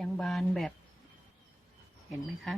ยังบานแบบ เห็นไหมคะ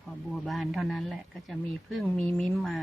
พอบัวบานเท่านั้นแหละก็จะมีพึ่งมีมิ้มมา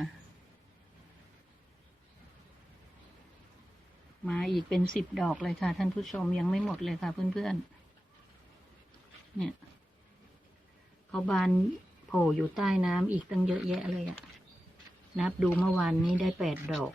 มาอีกเป็นสิบดอกเลยค่ะ ท่านผู้ชมยังไม่หมดเลยค่ะเพื่อนๆ เนี่ยเขาบานโผล่อยู่ใต้น้ำอีกตั้งเยอะแยะเลยอะนับดูเมื่อวานนี้ได้แปดดอก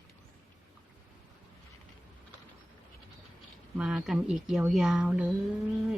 มากันอีกยาวๆเล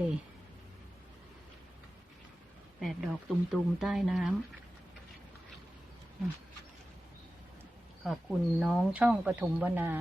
ย แปดดอกตุมๆใต้น้ำ ขอบคุณน้องช่องปฐมวนา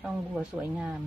ช่องบัวสวยงาม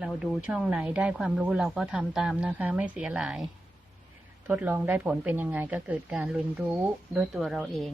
เราดูช่องไหนได้ความรู้เราก็ทำตามนะคะ ไม่เสียหลาย ทดลองได้ผลเป็นยังไงก็เกิดการเรียนรู้ด้วยตัวเราเอง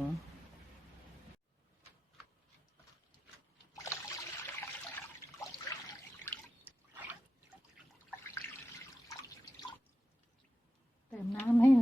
เติม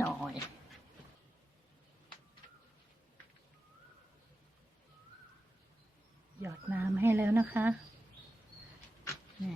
น้ำให้หน่อยหยอดน้ำให้แล้วนะคะนี่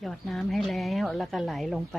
หยอดน้ำให้แล้วแล้วก็ไหลลงไป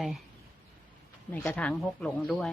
ในกระถางหกหลงด้วย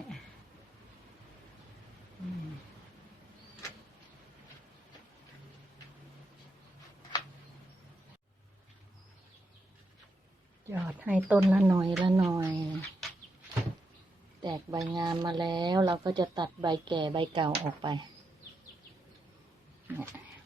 อืม ยอดให้ต้นละหน่อยละหน่อย แตกใบงามมาแล้วเราก็จะตัดใบแก่ใบเก่าออกไป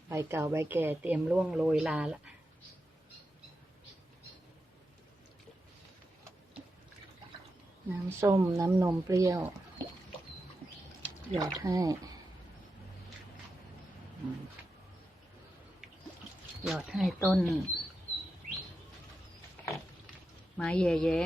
ใบเก่าใบแก่เตรียมร่วงโรยลาละน้ำส้มน้ำนมเปรี้ยว หยอดให้หยอดให้ต้น ไม้แย่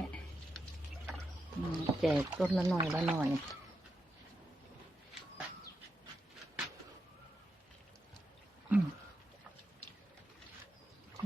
ๆอืมแจกต้นละหน่อยละหน่อย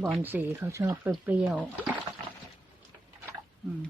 บอลสีเขาชอบเปรี้ยวๆอืม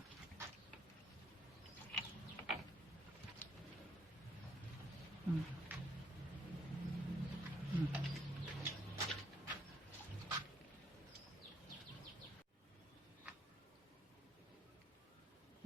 อืมอืม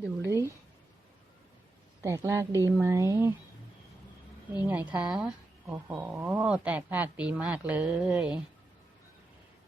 ดูดิ แตกรากดีไหมนี่ไงคะ โอ้โห แตกรากดีมากเลย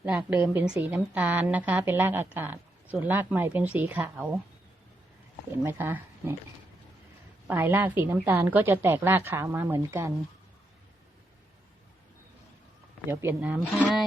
รากเดิมเป็นสีน้ำตาลนะคะ เป็นรากอากาศ ส่วนรากใหม่เป็นสีขาว เห็นไหมคะเนี่ยปลายรากสีน้ำตาลก็จะแตกรากขาวมาเหมือนกัน เดี๋ยวเปลี่ยนน้ำให้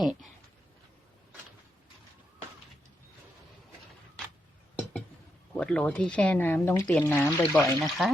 ขว ดโหลที่แช่น้ำต้องเปลี่ยนน้ำบ่อยๆนะคะ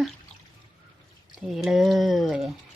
เทเลย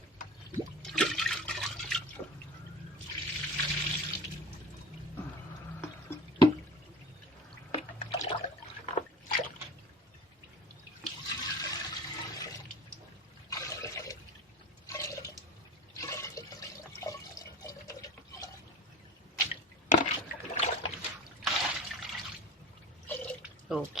โอเค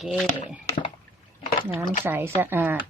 น้ำใสสะอาด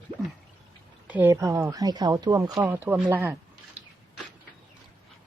เทพอให้เขาท่วมข้อท่วมลาก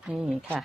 นี่ค่ะ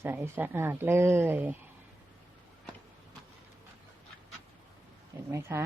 ใสสะอาดเลย เห็นไหมคะ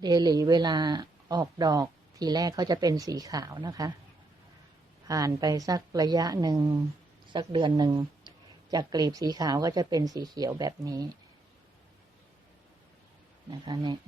เดลีเวลาออกดอกทีแรกเขาจะเป็นสีขาวนะคะ ผ่านไปสักระยะหนึ่ง สักเดือนหนึ่ง จากกลีบสีขาวก็จะเป็นสีเขียวแบบนี้ นะคะเนี่ย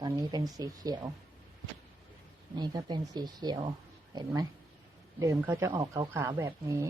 ตอนนี้เป็นสีเขียว นี่ก็เป็นสีเขียวเห็นไหมเดิมเขาจะออกขาวๆแบบนี้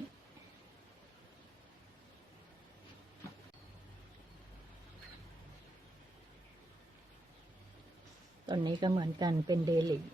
ต้นนี้ก็เหมือนกันเป็นเดลี่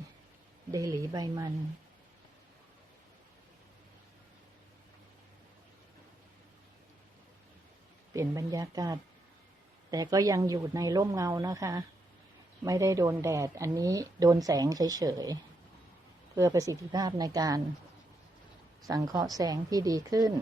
เดลี่ใบมัน เป ลี่ยนบรรยากาศ แต่ก็ยังอยู่ในร่มเงานะคะ ไม่ได้โดนแดด อันนี้โดนแสงเฉยๆ เพื่อประสิทธิภาพในการสังเคราะห์แสงที่ดีขึ้น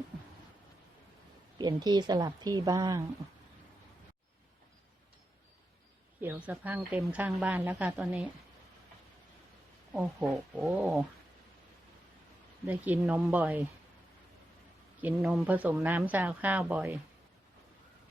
เปลี่ยนที่สลับที่บ้าง เขียวสะพังเต็มข้างบ้านแล้วค่ะตอนนี้ โอ้โห ได้กินนมบ่อย กินนมผสมน้ำซาวข้าวบ่อย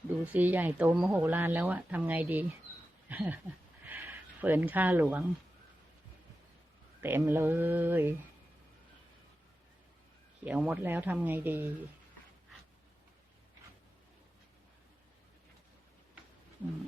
ดูซิใหญ่โตมโหฬารแล้วอะทำไงดี เฟินข้าหลวง เต็มเลย เขียวหมดแล้วทำไงดีอืม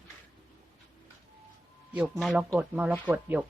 หยกมรกตมรกตหยก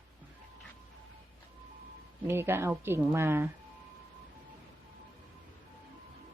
นี่ก็เอากิ่งมา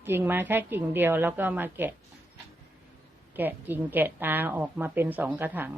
กิ่งมาแค่กิ่งเดียวแล้วก็มาแกะ แกะกิ่งแกะตาออกมาเป็นสองกระถาง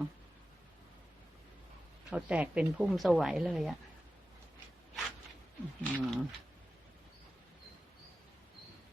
เขาแตกเป็นพุ่มสวยเลยอะ่ะ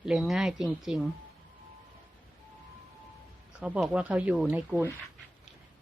เลี้ยงง่ายจริง ๆ เขาบอกว่าเขาอยู่ในกูล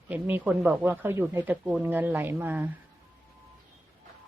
เห็นมีคนบอกว่าเขาอยู่ในตระกูลเงินไหลมา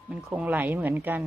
มันคงไหลเหมือนกัน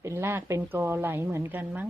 เป็นรากเป็นกอไหลเหมือนกันมั้ง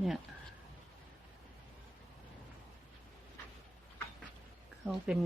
เนี่ยเขาเป็น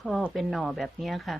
ข้อเป็นหน่อแบบนี้ค่ะ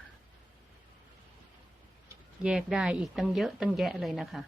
แยกได้อีกตั้งเยอะตั้งแยะเลยนะคะ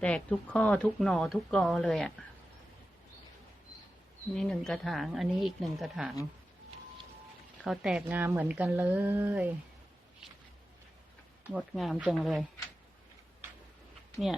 แตกทุกข้อทุกหน่อทุกกอเลยอะ่ะ นี่หนึ่งกระถาง อันนี้อีกหนึ่งกระถางเขาแตกงามเหมือนกันเลย งดงามจังเลย เนี่ย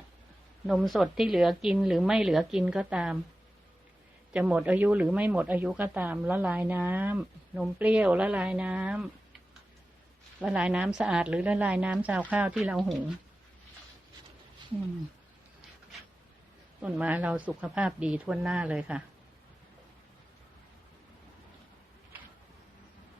นมสดที่เหลือกินหรือไม่เหลือกินก็ตาม จะหมดอายุหรือไม่หมดอายุก็ตามละลายน้ำนมเปรี้ยวละลายน้ำละลายน้ำสะอาดหรือละลายน้ำซาวข้าวที่เราหุงต้นไม้เราสุขภาพดีทั่วหน้าเลยค่ะ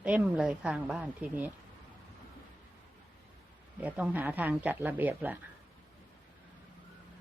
เต็มเลยข้างบ้านทีนี้ เดี๋ยวต้องหาทางจัดระเบียบละ่ะ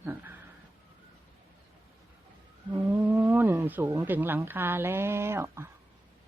นู่นสูงถึงหลังคาแล้ว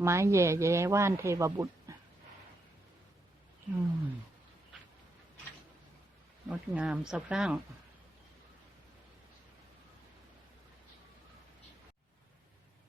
ไม้แย่แย่ว่านเทวบุตรงดงามสะพรั่ง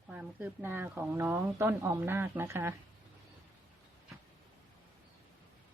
ความคืบหน้าของน้องต้นอมนาคนะคะ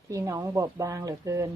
ที่น้องบอบบางเหลือเกิน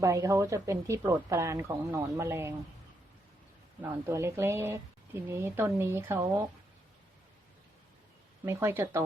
ใบเขาจะเป็นที่โปรดปรานของหนอนแมลง หนอนตัวเล็กๆ ทีนี้ต้นนี้เขา ไม่ค่อยจะโต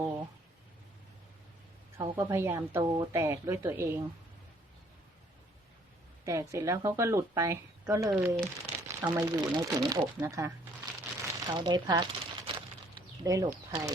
เขาก็พยายามโตแตกด้วยตัวเอง แตกเสร็จแล้วเขาก็หลุดไป ก็เลยเอามาอยู่ในถุงอบนะคะ เขาได้พัก ได้หลบภัย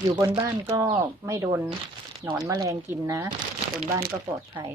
อยู่บนบ้านก็ไม่โดนหนอนแมลงกินนะ บนบ้านก็ปลอดภัย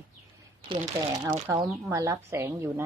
เพียงแต่เอาเขามารับแสงอยู่ใน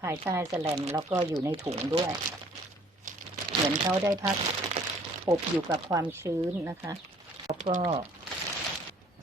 ภายใต้แสแลมแล้วก็อยู่ในถุงด้วย เหมือนเขาได้พักอบอยู่กับความชื้นนะคะ แล้วก็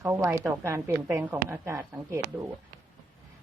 เขาไวต่อการเปลี่ยนแปลงของอากาศสังเกตดู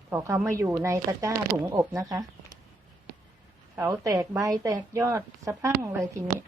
พอเขามาอยู่ในตะกร้าถุงอบนะคะ เขาแตกใบแตกยอดสะพั่งเลยทีนี้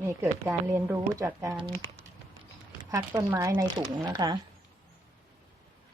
มีเกิดการเรียนรู้จากการพักต้นไม้ในถุงนะคะ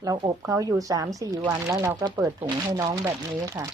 เราอบเขาอยู่สามสี่วันแล้วเราก็เปิดถุงให้น้องแบบนี้ค่ะ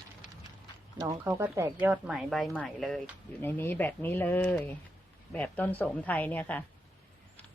น้องเขาก็แตกยอดใหม่ใบใหม่เลย อยู่ในนี้แบบนี้เลย แบบต้นสมไทยเนี่ยค่ะ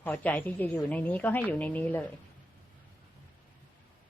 พอใจที่จะอยู่ในนี้ก็ให้อยู่ในนี้เลย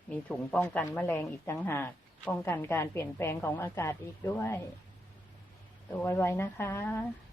มีถุงป้องกันแมลงอีกต่างหาก ป้องกันการเปลี่ยนแปลงของอากาศอีกด้วย ตัวไวๆนะคะ